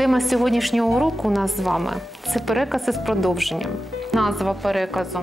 Тема сьогоднішнього уроку у нас з вами це переказ із продовженням. Назва переказу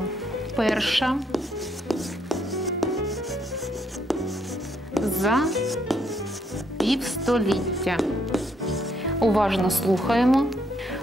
перша за півстоліття. Уважно слухаємо.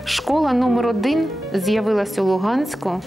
Школа номер 1 з'явилась у Луганську в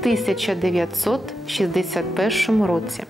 1961 році.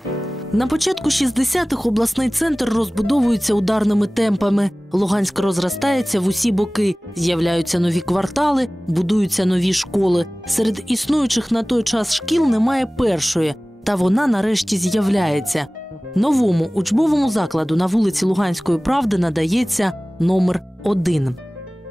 На початку 60-х обласний центр розбудовується ударними темпами. Луганськ розростається в усі боки. З'являються нові квартали, будуються нові школи. Серед існуючих на той час шкіл немає першої, та вона нарешті з'являється. Новому учбовому закладу на вулиці Луганської правди надається номер 1.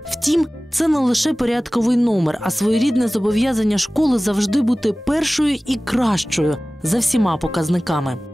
Втім, це не лише порядковий номер, а своєрідне зобов'язання школи завжди бути першою і кращою за всіма показниками.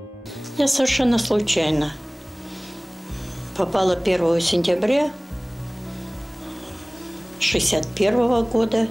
Я совершенно случайно попала 1 сентября 61 года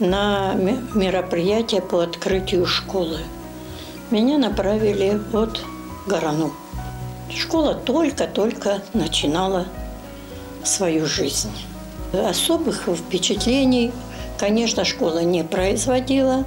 на ме- мероприятие по открытию школы. Меня направили от Горану. Школа только-только начинала свою жизнь. Особых впечатлений, конечно, школа не производила,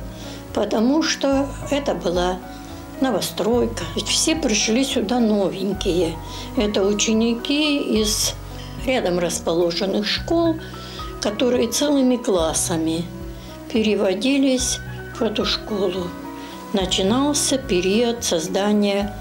потому что это была новостройка. Ведь Все пришли сюда новенькие. Это ученики из рядом расположенных школ, которые целыми классами переводились в эту школу. Начинался период создания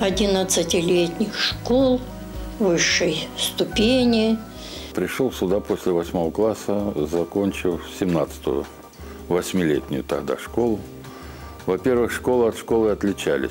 11-летних школ высшей ступени. Пришел сюда после восьмого класса, закончив 17-ю, восьмилетнюю тогда школу. Во-первых, школы от школы отличались.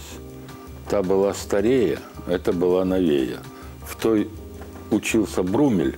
Та была старее, это была новее. В той учился Брумель,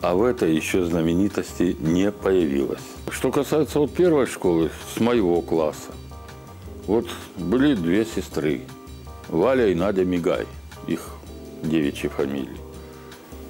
а в этой еще знаменитости не появилось. Что касается вот первой школы, с моего класса, вот были две сестры, Валя и Надя Мигай, их девичьи фамилии.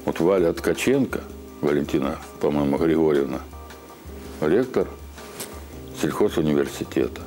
Вот Валя Ткаченко, Валентина, по-моему, Григорьевна, ректор сельхозуниверситета.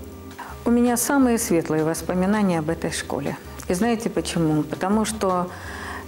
У меня самые светлые воспоминания об этой школе. И знаете почему? Потому что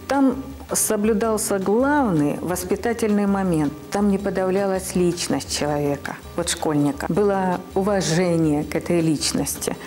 там соблюдался главный воспитательный момент. Там не подавлялась личность человека, вот школьника. Было уважение к этой личности.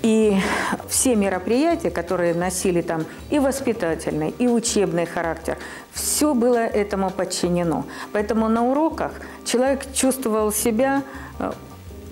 И все мероприятия, которые носили там и воспитательный, и учебный характер, все было этому подчинено. Поэтому на уроках человек чувствовал себя э,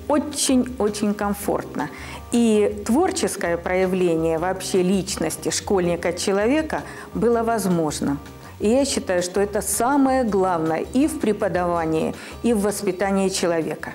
очень-очень комфортно. И творческое проявление вообще личности школьника-человека было возможно. И я считаю, что это самое главное и в преподавании, и в воспитании человека.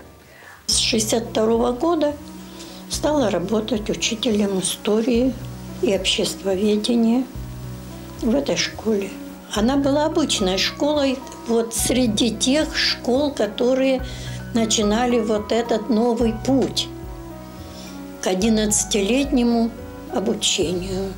С 62 года стала работать учителем истории и обществоведения в этой школе. Она была обычной школой вот среди тех школ, которые начинали вот этот новый путь к 11-летнему обучению.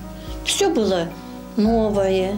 Все было новое,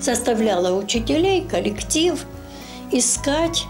заставляло учителей, коллектив искать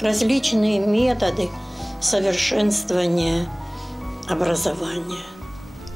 различные методы совершенствования образования.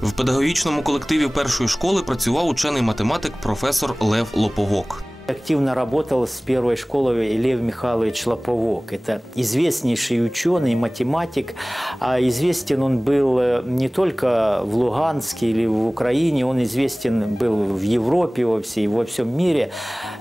В педагогічному колективі першої школи працював учений математик професор Лев Лоповок. Активно работал с первой школой Лев Михайлович Лоповок. Это известнейший ученый, математик. А известен он был э, не только в Луганске или в Украине, он известен был в Европе, во, всей, во всем мире.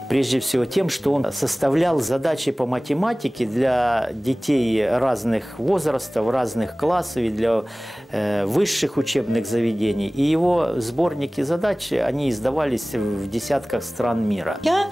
Прежде всего тем, что он составлял задачи по математике для детей разных возрастов, разных классов и для э, высших учебных заведений. И его сборники задач, они издавались в десятках стран мира. Я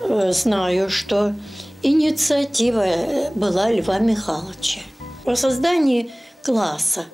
э, знаю, что инициатива э, была Льва Михайловича о создании класса,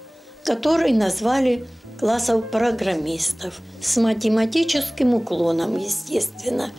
который назвали классов программистов с математическим уклоном, естественно.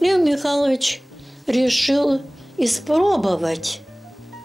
Лев Михайлович решил испробовать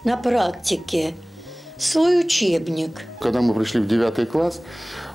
на практике свой учебник – Когда мы пришли в девятый класс,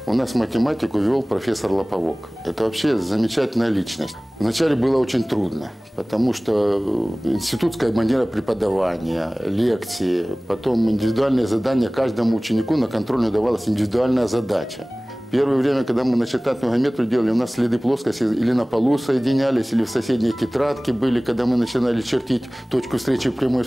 у нас математику вел профессор Лоповок. Это вообще замечательная личность. Вначале было очень трудно, потому что э, институтская манера преподавания, лекции, потом индивидуальные задания каждому ученику на контрольную давалась индивидуальная задача. Первое время, когда мы начертательную геометрию делали, у нас следы плоскости или на полу соединялись, или в соседней тетрадке были, когда мы начинали чертить точку встречи прямой с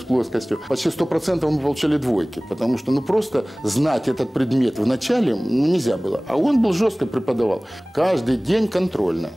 плоскостью. Почти 100% мы получали двойки, потому что ну просто знать этот предмет в начале ну, нельзя было. А он был жестко преподавал. Каждый день контрольно.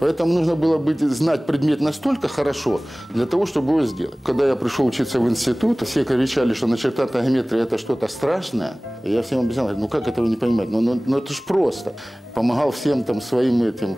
Поэтому нужно было быть, знать предмет настолько хорошо, для того, чтобы его сделать. Когда я пришел учиться в институт, все кричали, что начертательная геометрия – это что-то страшное. И я всем объяснял, ну как этого не понимать? Ну, ну, ну это ж просто. Помогал всем там своим этим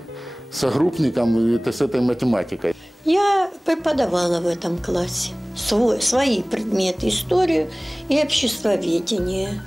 согруппникам это, с этой математикой. Я преподавала в этом классе свой, свои предметы, историю и обществоведение.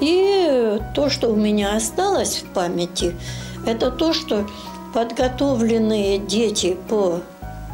И то, что у меня осталось в памяти, это то, что подготовленные дети по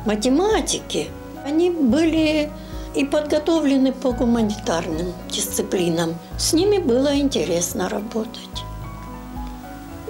математике, они были и подготовлены по гуманитарным дисциплинам. С ними было интересно работать.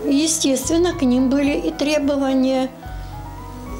Естественно, к ним были и требования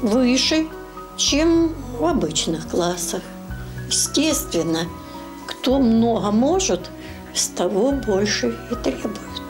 выше, чем в обычных классах. Естественно, кто много может, с того больше и требует.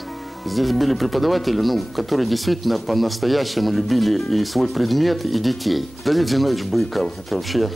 Здесь были преподаватели, ну, которые действительно по-настоящему любили и свой предмет, и детей. Давид Зинович Быков, это вообще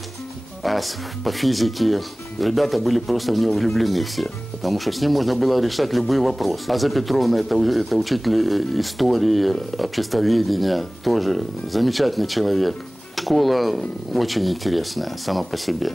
ас по физике. Ребята были просто в него влюблены все, потому что с ним можно было решать любые вопросы. Аза Петровна, это, это учитель истории, обществоведения, тоже замечательный человек. Школа очень интересная сама по себе.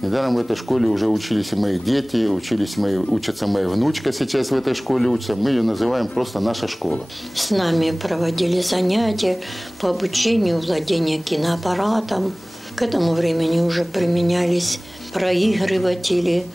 Недаром в этой школе уже учились мои дети, учились мои, учатся моя внучка сейчас в этой школе учится. Мы ее называем просто наша школа. С нами проводили занятия по обучению владения киноаппаратом. К этому времени уже применялись проигрыватели.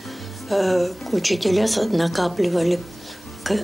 Э, учителя накапливали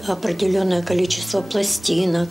определенное количество пластинок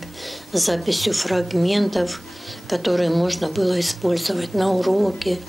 записью фрагментов, которые можно было использовать на уроке.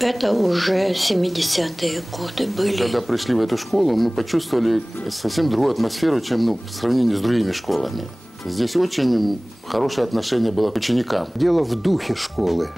Это уже 70-е годы были. Когда пришли в эту школу, мы почувствовали совсем другую атмосферу, чем ну, в сравнении с другими школами. Здесь очень хорошее отношение было к ученикам. Дело в духе школы.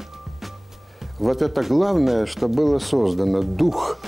Вот это главное, что было создано. Дух,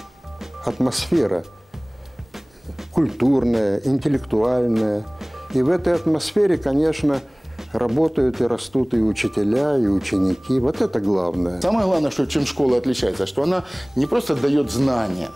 атмосфера культурная, интеллектуальная. И в этой атмосфере, конечно, работают и растут и учителя, и ученики. Вот это главное. Самое главное, что чем школа отличается, что она не просто дает знания,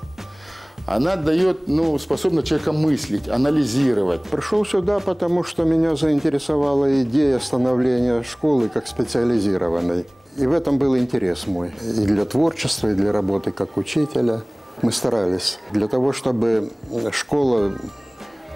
она дает, ну, способна человека мыслить, анализировать. Пришел сюда, потому что меня заинтересовала идея становления школы как специализированной. И в этом был интерес мой. И для творчества, и для работы как учителя. Мы старались для того, чтобы школа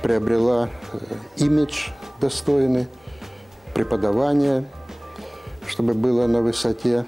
приобрела э, имидж достойный, преподавание, чтобы было на висоті.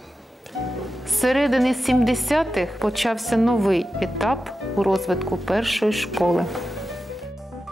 З середини 70-х почався новий етап у розвитку першої школи.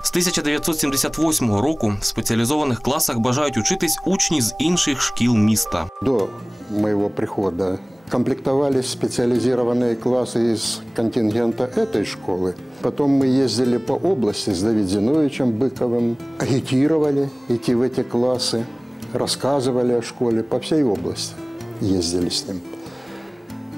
З 1978 року в спеціалізованих класах бажають учитись учні з інших шкіл міста. До моего прихода комплектовались специализированные классы из контингента этой школы. Потом мы ездили по области с Давид Зиновичем Быковым, агитировали идти в эти классы, Рассказывали о школе по всей области, ездили с ним.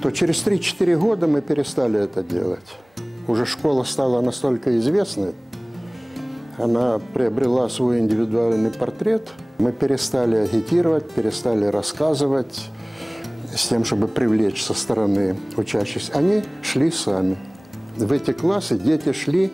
То через 3-4 года мы перестали это делать. Уже школа стала настолько известной, она приобрела свой индивидуальный портрет. Мы перестали агитировать, перестали рассказывать с тем, чтобы привлечь со стороны учащихся. Они шли сами. В эти классы дети шли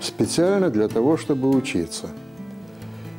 специально для того, чтобы учиться.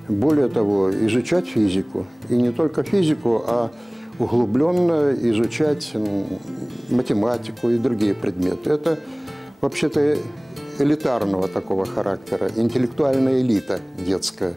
Более того, изучать физику. И не только физику, а углубленно изучать математику и другие предметы. Это вообще-то элитарного такого характера, интеллектуальная элита детская.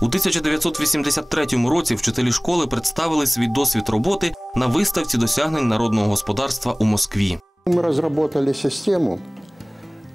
У 1983 році вчителі школи представили свій досвід роботи на виставці досягнень народного господарства у Москві. Мы разработали систему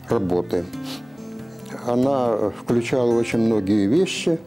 работы. Она включала очень многие вещи.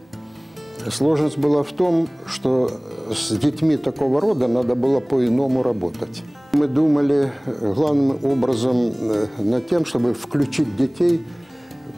Сложность была в том, что с детьми такого рода надо было по-иному работать. Мы думали главным образом э, над тем, чтобы включить детей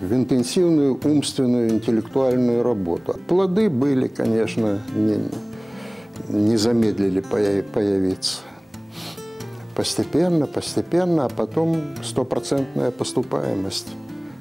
в интенсивную умственную, интеллектуальную работу. Плоды были, конечно, не, не замедлили появиться. Постепенно, постепенно, а потом стопроцентная поступаемость.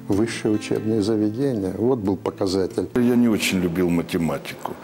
Высшие учебные заведения. Вот был показатель. Я не очень любил математику.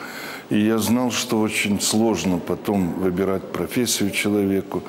И я знал, что очень сложно потом выбирать профессию человеку.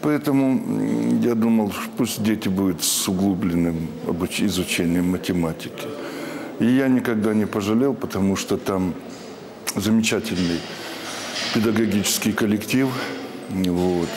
Поэтому я думал, пусть дети будут с углубленным изучением математики. И я никогда не пожалел, потому что там замечательный педагогический коллектив. Вот.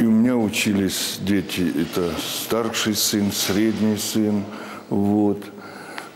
И у меня учились дети, это старший сын, средний сын, вот.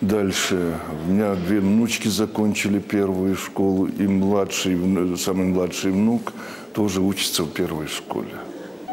Дальше у меня две внучки закончили первую школу, и младший, вну- самый младший внук тоже учится в первой школе.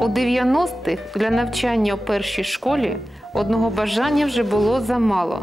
У 90-х для навчання у першій школі одного бажання вже було замало.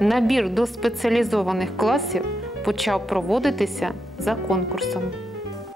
Набір до спеціалізованих класів почав проводитися за конкурсом.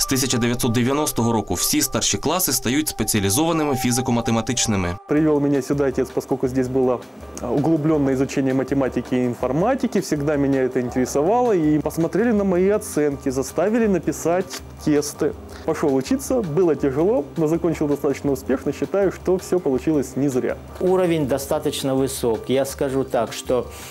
З 1990 року всі старші класи стають спеціалізованими фізико-математичними. Привел меня сюда отец, поскольку здесь было а, углубленное изучение математики и информатики. Всегда меня это интересовало. И посмотрели на мои оценки, заставили написать тесты. Пошел учиться, было тяжело, но закончил достаточно успешно. Считаю, что все получилось не зря. Уровень достаточно высок. Я скажу так, что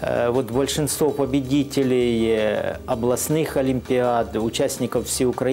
э, вот большинство победителей э, областных олимпиад, участников всеукраинских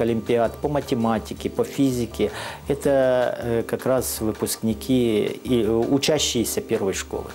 олимпиад по математике, по физике, это э, как раз выпускники и э, учащиеся первой школы.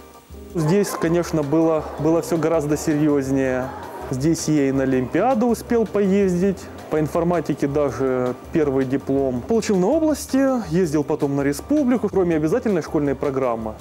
Здесь, конечно, было, было все гораздо серьезнее. Здесь я и на Олимпиаду успел поездить. По информатике даже первый диплом получил на области, ездил потом на республику, кроме обязательной школьной программы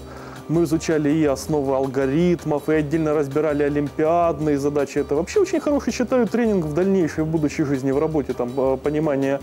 Мы изучали и основы алгоритмов, и отдельно разбирали олимпиадные задачи. Это вообще очень хороший, считаю, тренинг в дальнейшей, в будущей жизни, в работе, там, э, понимание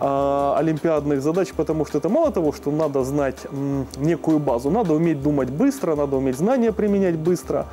а, олимпиадных задач, потому что это мало того, что надо знать м, некую базу, надо уметь думать быстро, надо уметь знания применять быстро.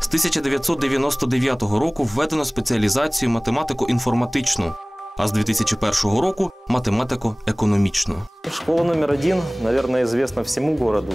З 1999 року введено спеціалізацію математико-інформатичну, а з 2001 року математико-економічну. Школа номер один, наверное, известна всему городу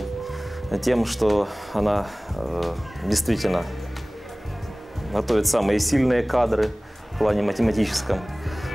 тем, что она э, действительно готовит самые сильные кадры в плане математическом.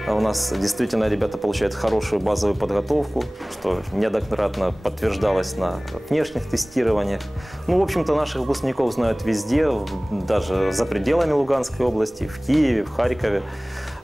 А У нас действительно ребята получают хорошую базовую подготовку, что неоднократно подтверждалось на внешних тестированиях. Ну, в общем-то, наших выпускников знают везде, даже за пределами Луганской области, в Киеве, в Харькове.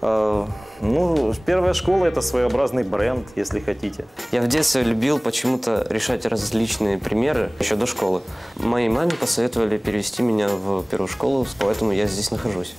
Э, Ну, первая школа – это своеобразный бренд, если хотите. Я в детстве любил почему-то решать различные примеры еще до школы. Моей маме посоветовали перевести меня в первую школу, поэтому я здесь нахожусь.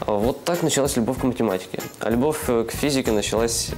А Вот так началась любовь к математике. А любовь э, к физике началась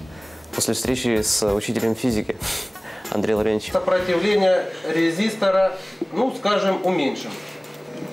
после встречи с учителем физики Андреем Лаврентьевичем. Сопротивление резистора, ну, скажем, уменьшим.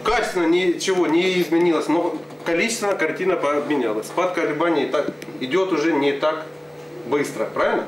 Качественно ничего не изменилось, но количественно картина поменялась. Спад колебаний так, идет уже не так быстро, правильно?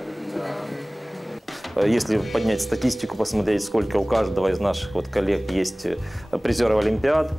Если поднять статистику, посмотреть, сколько у каждого из наших вот коллег есть э, призеров Олимпиад,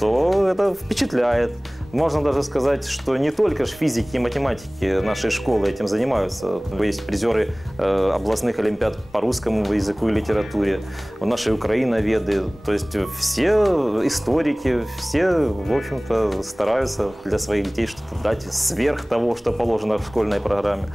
то это впечатляет. Можно даже сказать, что не только ж физики и математики нашей школы этим занимаются. Есть призеры э, областных Олимпиад по русскому языку и литературе, наши украиноведы. То есть все историки, все, в общем-то, стараются для своих детей что-то дать сверх того, что положено в школьной программе.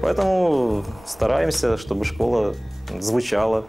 Поэтому стараемся, чтобы школа звучала.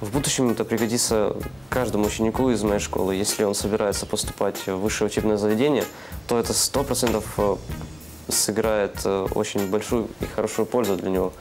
В будущем это пригодится каждому ученику из моей школы. Если он собирается поступать в высшее учебное заведение, то это сто процентов э, сыграет э, очень большую и хорошую пользу для него.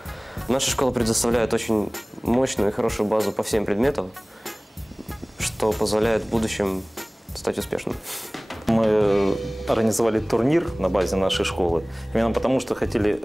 Наша школа предоставляет очень мощную и хорошую базу по всем предметам, что позволяет в будущем стать успешным. Мы организовали турнир на базе нашей школы, именно потому что хотели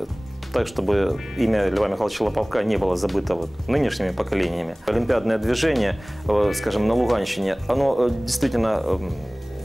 так, чтобы имя Льва Михайловича Лоповка не было забыто вот нынешними поколениями. Олимпиадное движение, э, скажем, на Луганщине, оно э, действительно э,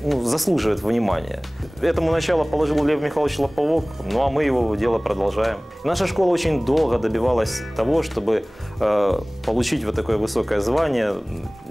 ну, заслуживает внимания. Этому начало положил Лев Михайлович Лоповок, ну а мы его дело продолжаем. Наша школа очень долго добивалась того, чтобы э, получить вот такое высокое звание,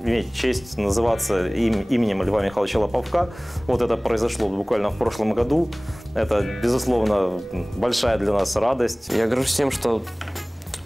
иметь честь называться им- именем Льва Михайловича Лоповка. Вот это произошло буквально в прошлом году. Это, безусловно, большая для нас радость. Я горжусь тем, что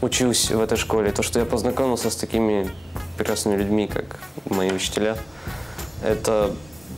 учусь в этой школе, то, что я познакомился с такими прекрасными людьми, как мои учителя. Это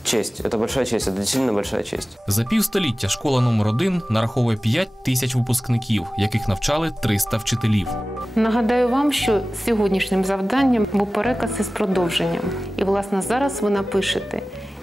честь. Это большая честь, это действительно большая честь. За півстоліття школа номер 1 нараховує 5 тисяч випускників, яких навчали 300 вчителів. Нагадаю вам, що сьогоднішнім завданням був переказ із продовженням. І, власне, зараз ви напишете,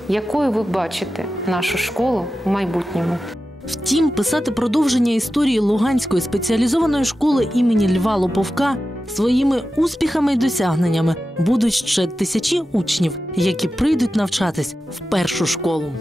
якою ви бачите нашу школу в майбутньому. Втім, писати продовження історії Луганської спеціалізованої школи імені Льва Лоповка своїми успіхами і досягненнями будуть ще тисячі учнів, які прийдуть навчатись в першу школу.